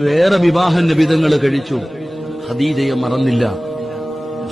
വേറെ വിവാഹ നിബിധങ്ങൾ കഴിച്ചു. ഖദീജയെ മറന്നില്ല.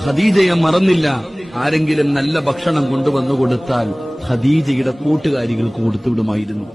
ഖദീജയെ മറന്നില്ല. ആരെങ്കിലും നല്ല ഭക്ഷണം കൊണ്ടുവന്നു കൊടുത്താൽ ഖദീജയുടെ കൂട്ടുകാരികൾക്ക് കൊടുത്തുവിടുമായിരുന്നു.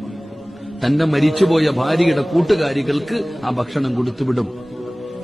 തന്റെ മരിച്ചുപോയ ഭാര്യയുടെ കൂട്ടുകാരികൾക്ക് ആ ഭക്ഷണം കൊടുത്തുവിടും.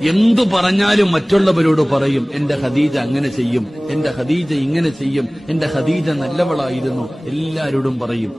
എന്തു പറഞ്ഞാലും മറ്റുള്ളവരോട് പറയും എന്റെ ഖദീജ അങ്ങനെ ചെയ്യും. എന്റെ ഖദീജ ഇങ്ങനെ ചെയ്യും. എന്റെ ഖദീജ നല്ലവളായിരുന്നു. എല്ലാരോടും പറയും.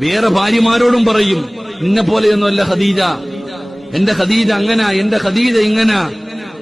വേറെ ഭാര്യമാരോടും പറയും ഇന്നെ പോലെയൊന്നുമല്ല എന്റെ ഖദീജ അങ്ങനാ എന്റെ ഖദീജ ഇങ്ങനാ.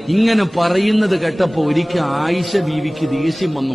ഇങ്ങനെ പറയുന്നത് കേട്ടപ്പോ ഒരിക്കൽ ആയിഷ ബീവിക്ക് ദേഷ്യം വന്നു.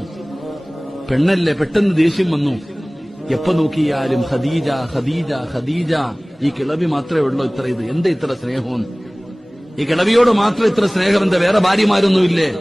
പെണ്ണല്ലേ പെട്ടെന്ന് ദേഷ്യം വന്നു. എപ്പോ നോക്കിയാലും ഖദീജ ഖദീജ ഖദീജ. ഈ കിളവി മാത്രമേ ഉള്ളൂ ഇത്ര ഇത്. എന്താ ഇത്ര സ്നേഹം? ഈ കിളവിയോട് മാത്രം ഇത്ര സ്നേഹം എന്താ? വേറെ ഭാര്യമാരൊന്നുമില്ലേ?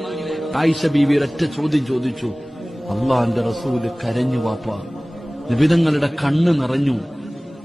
ആയിഷ ബീവി ഒരൊറ്റ ചോദ്യം ചോദിച്ചു. അള്ളാന്റെ റസൂൽ കരഞ്ഞു വാപ്പ. നിബിതങ്ങളുടെ കണ്ണ് നിറഞ്ഞു.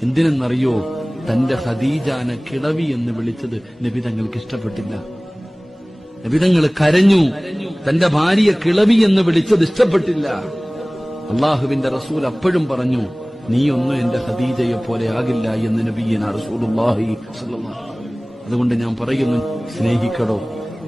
എന്തിനെന്നറിയോ? തന്റെ ഹദീജാന കിളവി എന്ന് വിളിച്ചത് നിബിതങ്ങൾക്ക് ഇഷ്ടപ്പെട്ടില്ല. നബിതങ്ങൾ കരഞ്ഞു. തന്റെ ഭാര്യ കിളവി എന്ന് വിളിച്ചത് ഇഷ്ടപ്പെട്ടില്ല. അള്ളാഹുവിന്റെ റസൂൽ അപ്പോഴും പറഞ്ഞു നീ ഒന്നും എന്റെ ഹദീജയെ പോലെ ആകില്ല എന്ന് നബിയനാ റസൂലുള്ളാഹി അതുകൊണ്ട് ഞാൻ പറയുന്നു സ്നേഹിക്കടോ.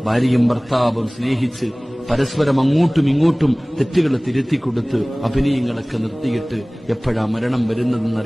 ഭാര്യയും ഭർത്താവും സ്നേഹിച്ച് പരസ്പരം അങ്ങോട്ടും ഇങ്ങോട്ടും തെറ്റുകൾ തിരുത്തിക്കൊടുത്ത് അഭിനയങ്ങളൊക്കെ നിർത്തിയിട്ട് എപ്പോഴാ മരണം വരുന്നതെന്നറിയാം